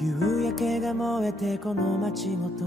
夕焼けが燃えてこの街ごと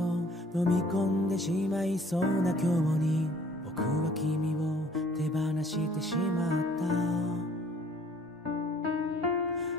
飲み込んでしまいそうな今日に僕は君を手放してしまった。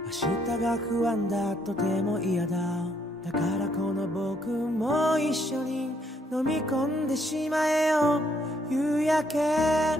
明日が不安だとても嫌だ。だからこの僕も一緒に飲み込んでしまえよ。夕焼け。だ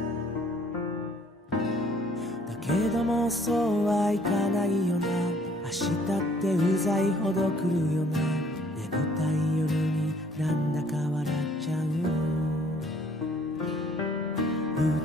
けどもそうはいかないよな明日ってうざいほど来るよな。眠たい夜になんだか笑っちゃう。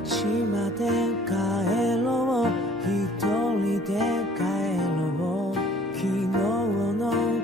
家まで帰ろう。一人で帰ろう。昨日の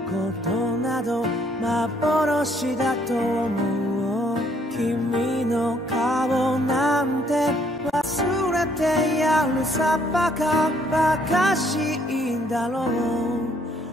ことなど幻だと思う。君の顔なんて忘れてやるさ。バカバカしいんだろう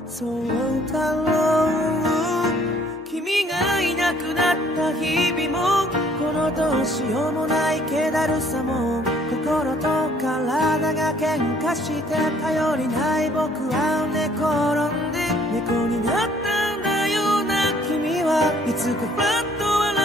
そう。だろう君がいなくなった日々もこのどうしようもない気だるさも心と体が喧嘩して頼りない僕は寝転んで猫になったんだよな君はいつかふらっと現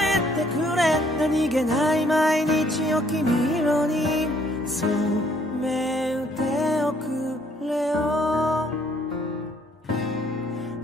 れてくれ何気ない毎日を君色に染めておくれよ。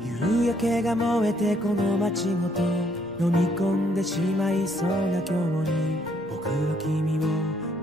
夕焼けが燃えてこの街ごと飲み込んでしまいそうな今日に僕は君を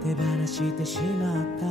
手放してしまった。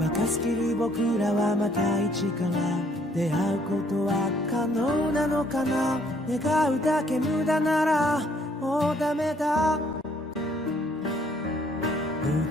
若すぎる僕らはまた一から出会うことは可能なのかな。願うだけ無駄ならもうダメだ。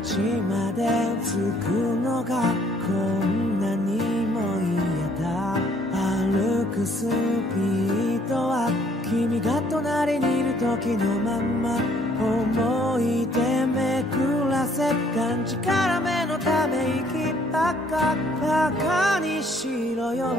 家まで着くのがこんなにも嫌だ。歩くスピードは君が隣にいる時のまんま。思い出めくらせがんじからめのため息ばっかバカにしろよ。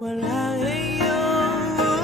笑えよ。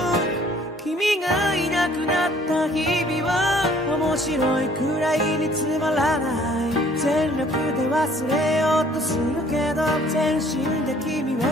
君がいなくなった日々は面白いくらいにつまらない。全力で忘れようとするけど全身で君を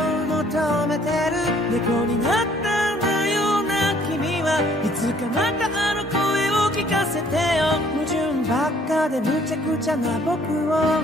求めてる。猫になったんだような君は。いつかまたあの声を聞かせてよ。矛盾ばっかでむちゃくちゃな僕を。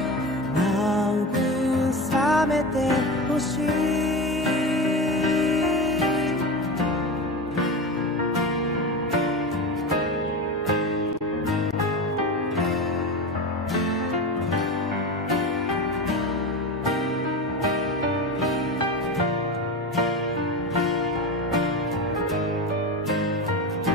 慰めてほしい。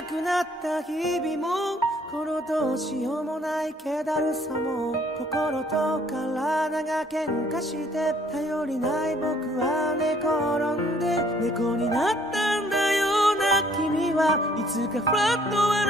なくなった日々もこのどうしようもない気だるさも心と体が喧嘩して頼りない僕は寝転んで猫になったんだよ。な君はいつかふらっと現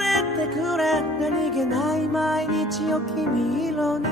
れてくれ何気ない毎日を君色に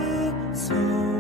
染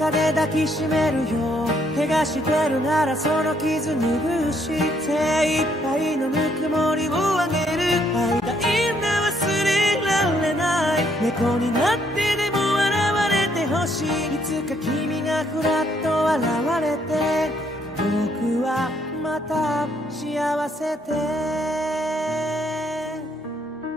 中で抱きしめるよ怪我してるならその傷拭うし精一杯のぬくもりをあげる。愛がい。んだ忘れられない。猫になってでも現れてほしい。いつか君がふらっと現れて。僕はまた幸せで。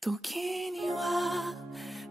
時には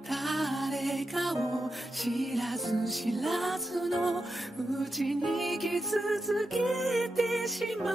誰かを知らず知らずのうちに傷つけてしま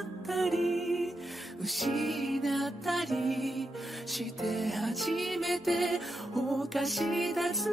ったり失ったりして初めて犯した罪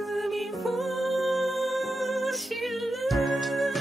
を知る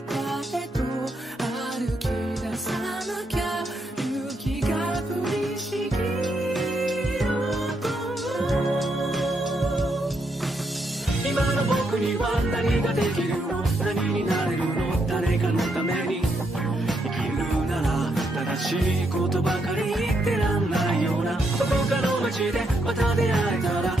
しいことばかり言ってらんないような。どこかの街でまた出会えたら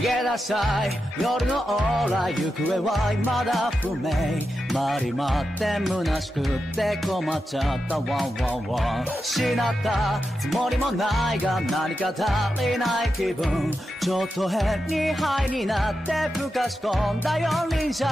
逃げなさい夜のオーラ行方はまだ不明。回り回って虚しくって困っちゃった。ワンワン。ワン失ったつもりもないが何か足りない気分。ちょっと変に灰になってふかし込んだ四輪車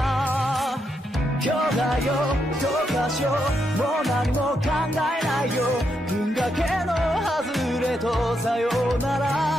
今日だよどうかしよ。うもう何も考えないよ。君だけの外れとさようなら。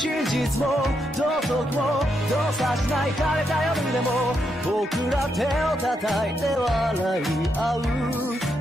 真実も道徳も動作しない枯れた夜でも僕ら手を叩いて笑い合う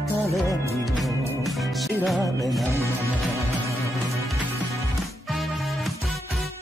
誰にも知られない。まま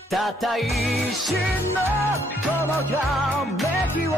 たった一瞬のこの顔めきを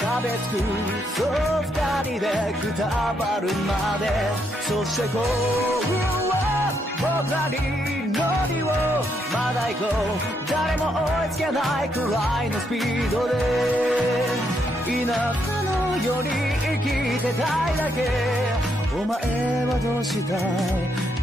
食べつく。そう二人でくたばるまで。そして幸運は僕らに。りをまだ行こう誰も追いつけないくらいのスピードで田舎のように生きてたいだけお前はどうしたい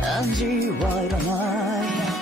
暗示はいらない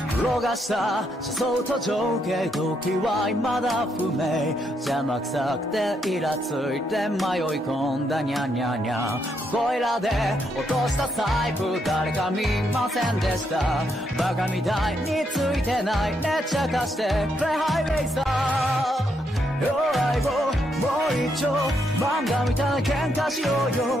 転がした車窓と情景時は未だ不明。邪魔くさくてイラついて迷い込んだニャニャニャここいらで落とした財布誰か見ませんでした。バカみたいについてない。めっちゃ貸して。プレハイレーサー。よ相棒もう一丁漫画みたいな喧嘩しようよ。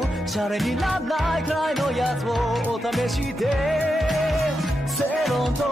シャレになんないくらいのやつをお試しで。正論と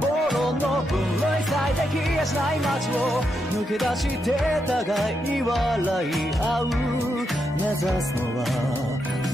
暴論の分類最適やしない街を抜け出して互い笑い合う。目指すのは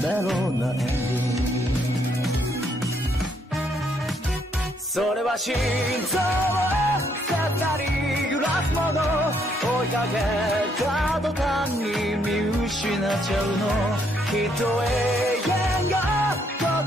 メロなエンディング。それは心臓を切ったり揺らすもの追いかけた途端に見失っちゃうのきっと永遠が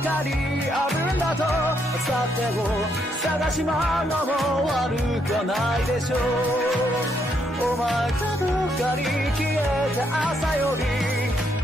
かりあるんだとさてを探し回るのも悪くはないでしょうお前がどっかに消えた朝より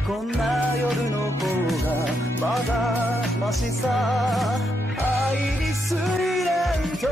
こんな夜の方がまだマシさ愛にすりれん遠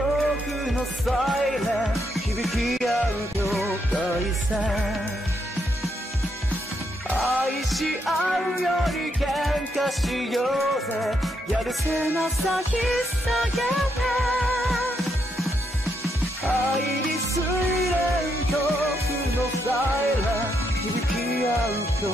くのサイレン響き合う境界線愛し合うより喧嘩しようぜ。やるせなさ引っ提げて愛に水蓮曲のサイレン響き合う境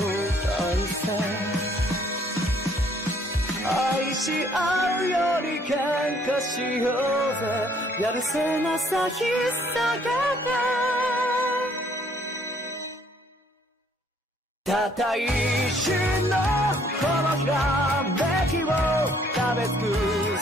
界線愛し合うより喧嘩しようぜやるせなさ引っ提げて。たった一瞬のこのひらめきを食べ尽く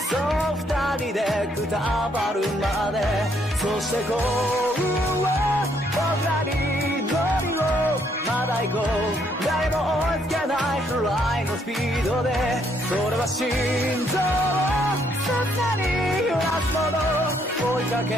そう二人でくたばるまでそして幸運は僕らに乗りをまだ行こう誰も追いつけない。くらいのスピードでそれは心臓をさに揺らすもの追いかけ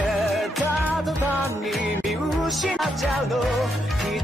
た途端に失っちゃうのき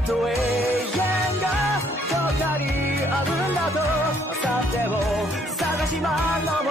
っと永遠がどっかにあるんだとさてを探し回るのも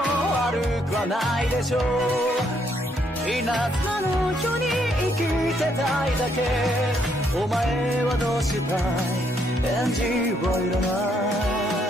悪くはないでしょう。稲妻のように生きてたいだけ。お前はどうしたい？返事はいらない。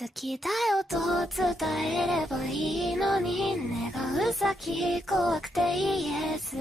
好きだよと伝えればいいのに願う先怖くて言えず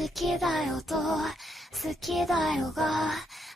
好きだよと好きだよが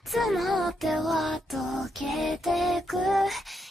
募っては溶けてく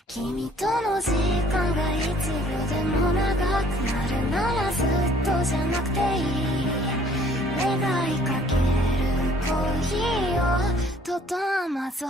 君との時間が一秒でも長くなるならずっとじゃなくていい願いかけるコーヒーをとと甘ぞ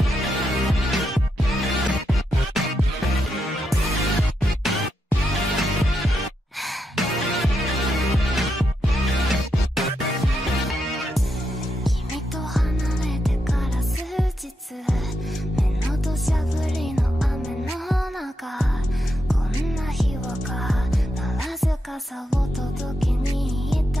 傘を届けに行った。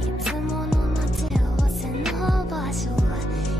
いつもの待ち合わせの場所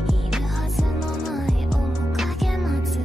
いるはずのない面影待つ。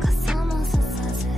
傘もささず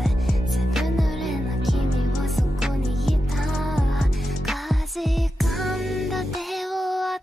ずぶ濡れな君はそこにいた。かじかんだ手を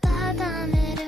温める。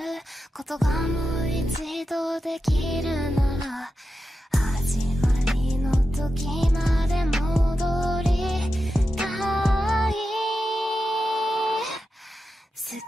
ことがもう一度できるなら始まりの時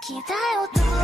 好きだよ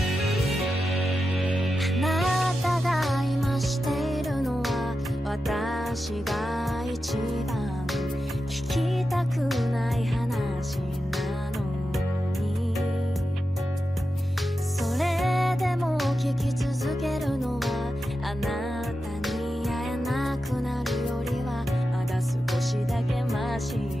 Takahashi.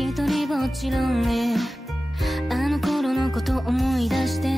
一人ぼっちロンリあの頃のこと思い出して。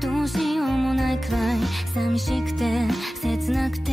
どうしようもないくらい。寂しくて。切なくて。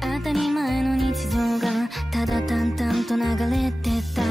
当たり前の日常がただ淡々と流れてた。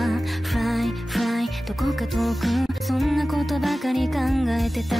Fly, fly どこか遠く。そんなことばかり考えてた。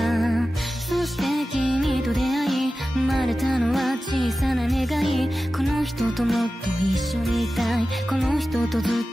そして君と出会い。生まれたのは小さな願い。この人ともっと一緒にいたい。この人とずっと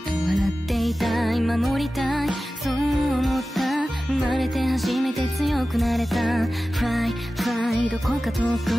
れた。Fly Fly どこか遠く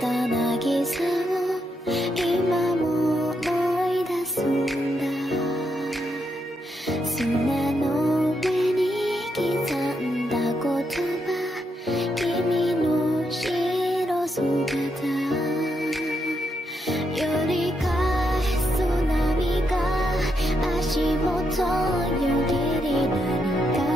と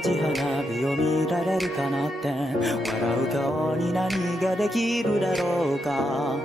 じ花火を見られるかなって。笑う顔に何ができるだろうか。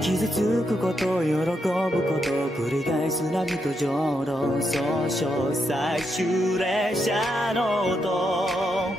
傷つくこと喜ぶこと繰り返す波と上路総称最終列車の音。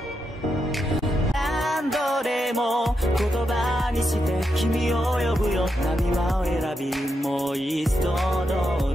何度でも言葉にして君を呼ぶよ。波間を選び。もう一度どうどう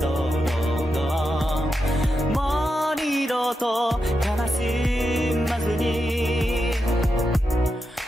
と悲しまずに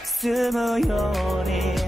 済むように。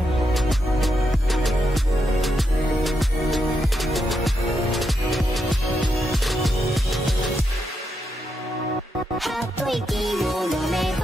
はっと息をのめ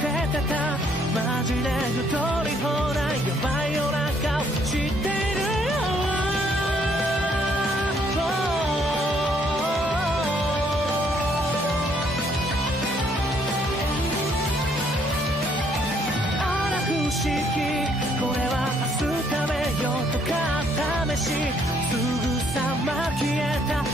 せてた。マジで太り放題やばいよ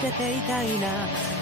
けていたいな。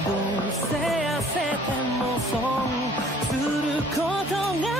どうせ焦っても損することが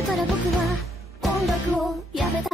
だから僕は音楽をやめた。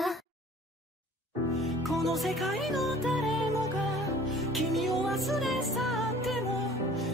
この世界の誰もが君を忘れ去っても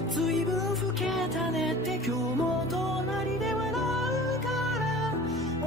随分老けたねって今日も隣で笑うから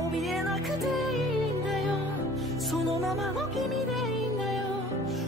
怯えなくていいんだよ。そのままの君でいいんだよ。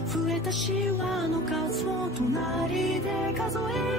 増えたシワの数を隣で数え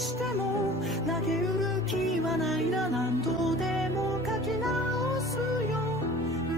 しても投げ売る気はないな何度でも書き直すよ。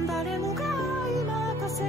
誰もが愛待たせ。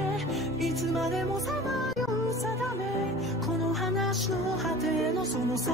いつまでもさまよう定め。この話の果てのその先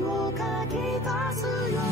を書き出すよ。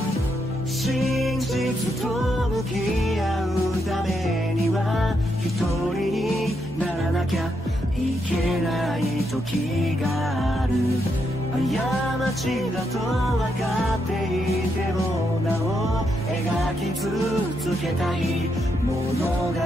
真実と向き合うためには一人にならなきゃいけない時がある。過ちだと分かっていてもなお描き続けたい物語が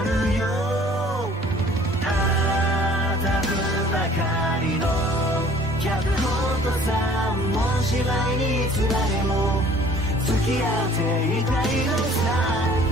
あるよ。たぶばかりの脚本とさも芝居にいつまでも付き合っていたいのさ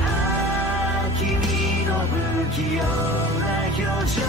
器用な表情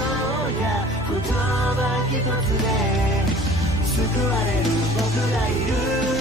や言葉一つで救われる僕がいる。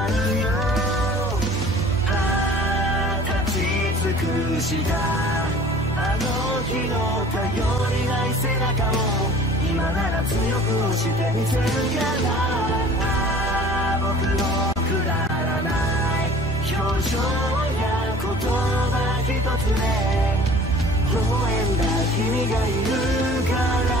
微笑んだ君がいるから。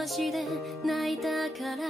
が桟橋で泣いたから。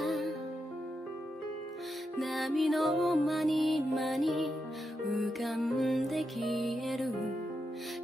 波の間に間に浮かんで消える。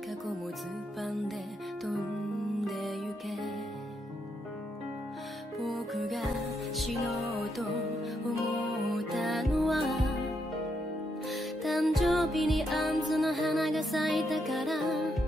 過去もずっぱんで飛んでゆけ。僕が死のうと思ったのは誕生日にあんずの花が咲いたから。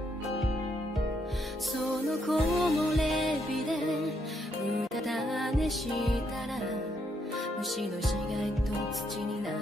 その木漏れ日でうたた寝したら虫の死骸と土になれる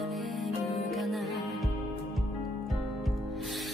かな。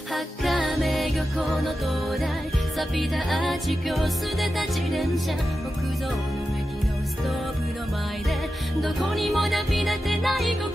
墓目漁港の灯台錆びたアーチ教室で立ち電車。木造の駅のストーブの前でどこにもダビ立てない心。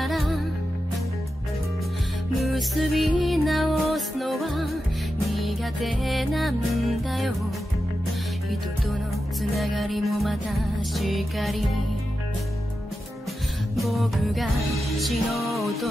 たから結び直すのは苦手なんだよ。人とのつながりもまたしかり。僕が死のうと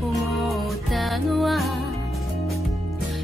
思ったのは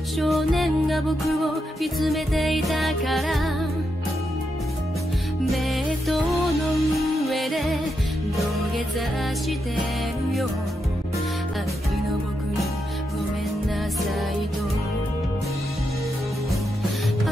少年が僕を見つめていたから。ベッドの上で土下座して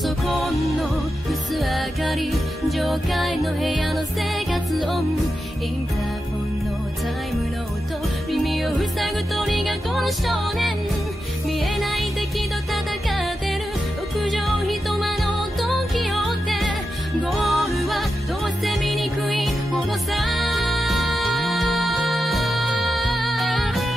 ソコンの薄明かり上階の部屋の生活音インターホンのタイムの音耳を塞ぐ鳥がこの少年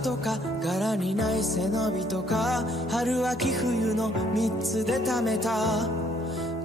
とか柄にない背伸びとか春秋冬の3つで貯めた。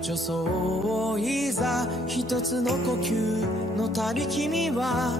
助走をいざ一つの呼吸の旅君は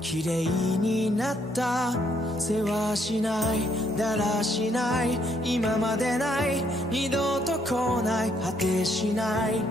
綺麗になった。世話しないだらしない。今までない。二度と来ない。果てしない。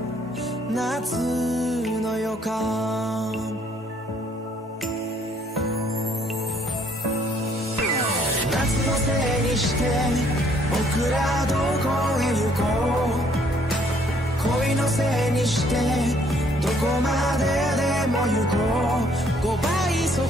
夏の予感。にして僕らどこへ行こう恋のせいにしてどこまででも行こう。5倍速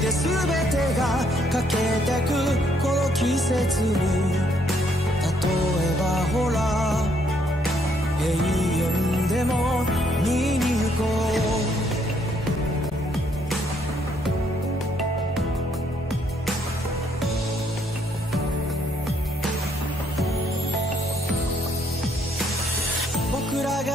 で全てが欠けてく。この季節に。例えばほら永遠でも見に行こう。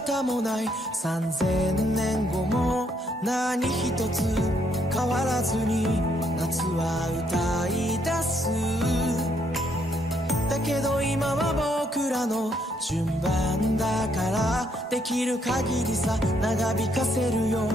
方もない3000年後も何一つ変わらずに夏は歌い出すだけど今は僕らの順番だからできる限りさ長引かせるよ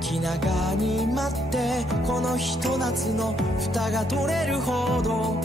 気長に待ってこのひと夏の蓋が取れるほど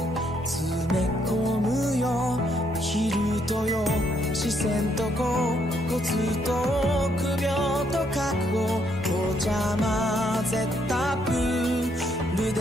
詰め込むよ。昼とよ視線とこコツと臆病と覚悟お邪魔ぜたプールで。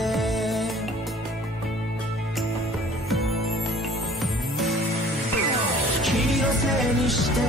君のせいにして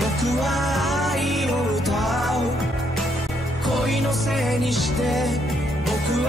僕は愛を歌う。恋のせいにして僕は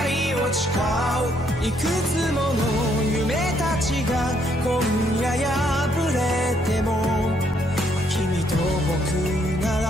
愛を誓う。いくつもの夢たちが今夜破れても君と僕なら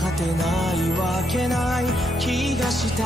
勝てないわけない気がした。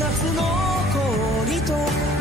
夏の氷と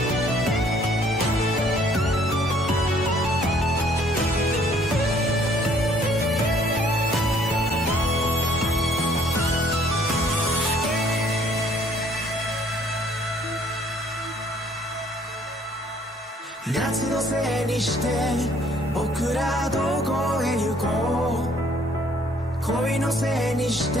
せにして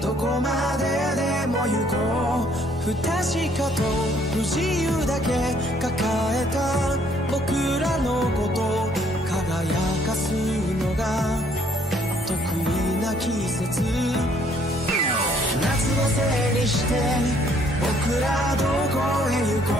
どこまででも行こう不確かと不自由だけ抱えた僕らのこと輝かすのが得意な季節。夏のせいにして僕らどこへ行こ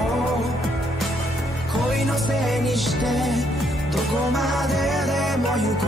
う恋のせいにしてどこまででも行こ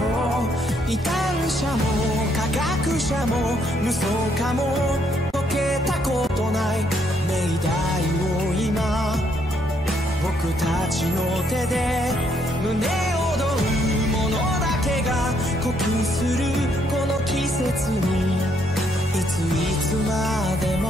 う異端者も科学者も無双かも。解けたことない命題を今僕たちの手で胸躍るものだけが濃くするこの季節に。いついつまでも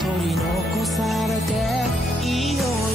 取り残されていよう。よ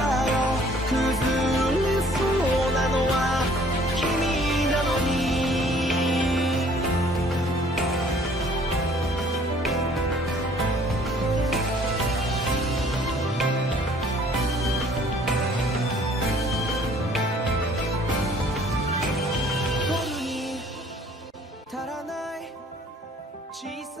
小さ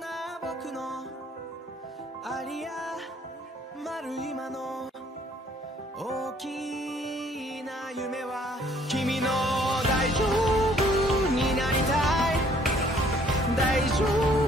な僕のあり余る今の。大きな夢は君の大丈夫になりたい。大丈夫。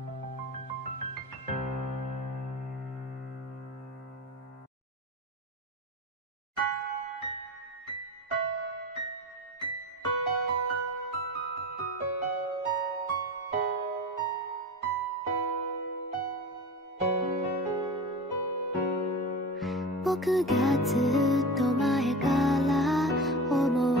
僕がずっと前から思う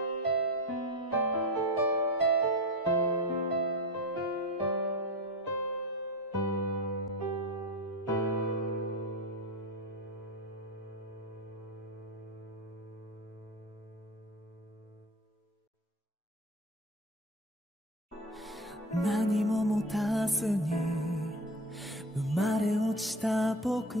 た僕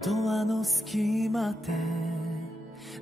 ドアの隙間で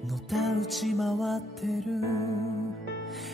のたうち回ってる。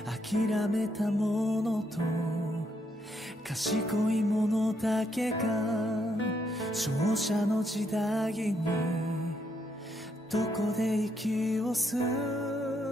諦めたものと賢いものだけが勝者の時代にどこで息を吸う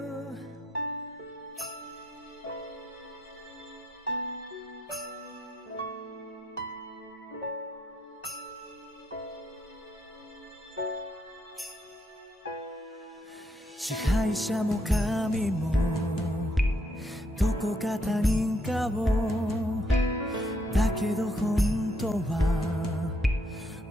者も神もどこか他人顔だけど本当は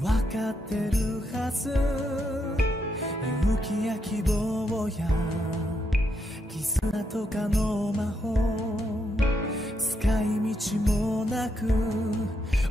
分かってるはず。勇気や希望や絆とかの魔法。使い道もなく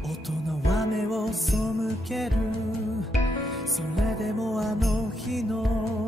大人は目を背ける。それでもあの日の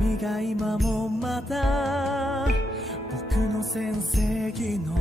君が今もまだ僕の先生義の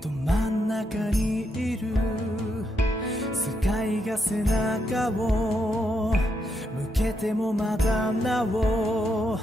ど真ん中にいる世界が背中を向けてもまだなお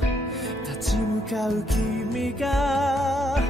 立ち向かう君が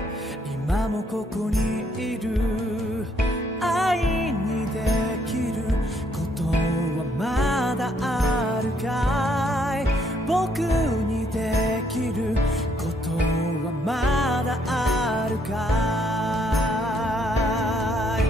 今もここにいる。愛にできることはまだあるか？僕にできることはまだあるかい？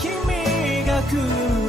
君がく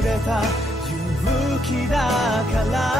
れた勇気だから。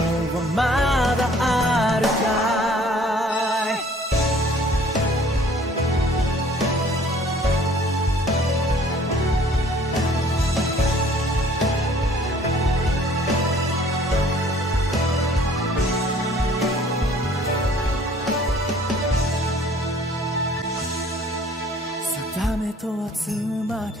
とはつまり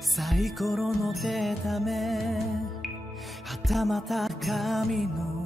サイコロの出た目はたまた神の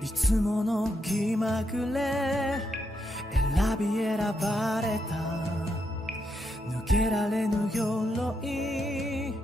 いつもの気まぐれ選び選ばれた抜けられぬ鎧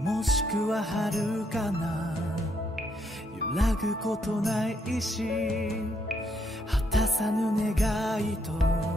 もしくは遥かな揺らぐことないし果たさぬ願いと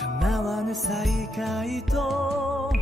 叶わぬ再会とほ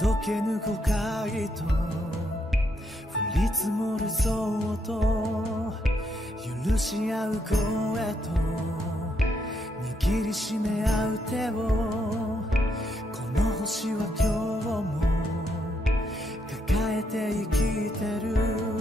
どけぬ誤解と降り積もるそうと許し合う声と握りしめ合う手をこの星は今日も抱えて生きてる。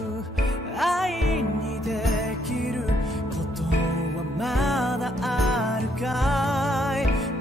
愛にできることはまだあるか。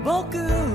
僕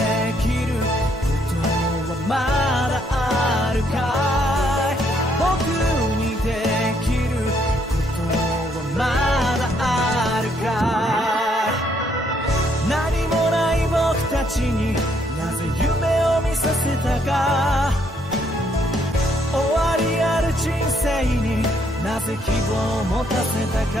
生になぜ希望を持たせたか。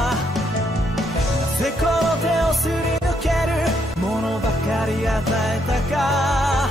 なぜこの手をすり抜けるものばかり与えたか。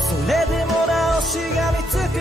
それでもなおしがみつく。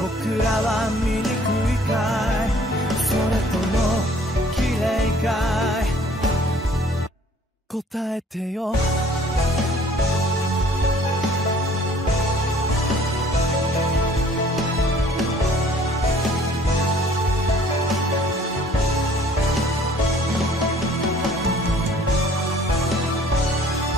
僕らは醜いかい。それとも綺麗かい。答えてよ。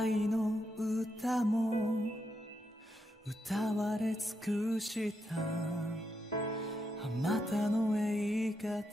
愛の歌も歌われ尽くした。あまたの映画で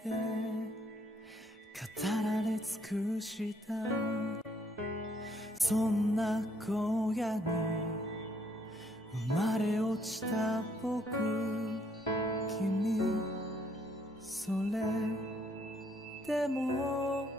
語られ尽くした。そんな荒野に生まれ落ちた僕。君それでも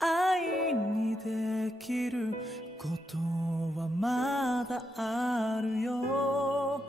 愛にできることはまだあるよ。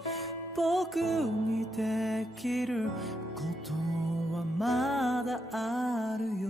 僕にできることはまだあるよ。